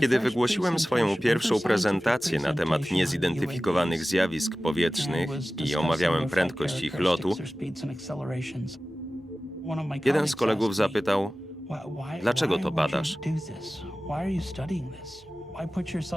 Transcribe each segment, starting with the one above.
Kiedy wygłosiłem swoją pierwszą prezentację na temat niezidentyfikowanych zjawisk powietrznych i omawiałem prędkość ich lotu, jeden z kolegów zapytał, Dlaczego to badasz?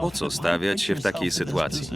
po co stawiać się w takiej sytuacji?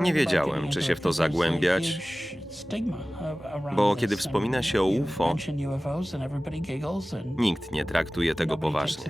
Nie wiedziałem, czy się w to zagłębiać, bo kiedy wspomina się o UFO, nikt nie traktuje tego poważnie.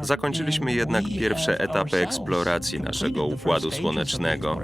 Zakończyliśmy jednak pierwsze etapy eksploracji naszego Układu Słonecznego.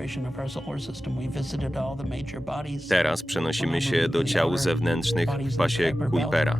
Teraz przenosimy się do ciał zewnętrznych w pasie Kuipera.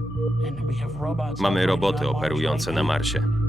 Mamy roboty operujące na Marsie.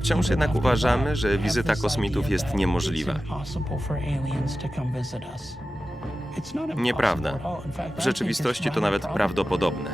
Wciąż jednak uważamy, że wizyta kosmitów jest niemożliwa. Nieprawda. W rzeczywistości to nawet prawdopodobne.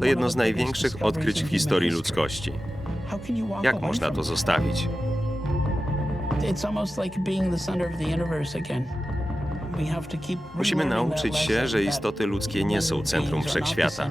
To jedno z największych odkryć w historii ludzkości. Jak można to zostawić? Musimy nauczyć się, że istoty ludzkie nie są centrum wszechświata.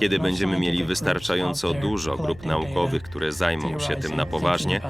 Kiedy będziemy mieli wystarczająco dużo grup naukowych, które zajmą się tym na poważnie,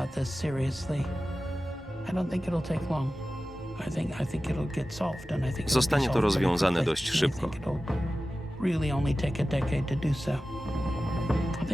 Zostanie to rozwiązane dość szybko.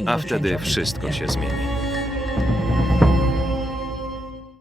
a wtedy wszystko się zmieni.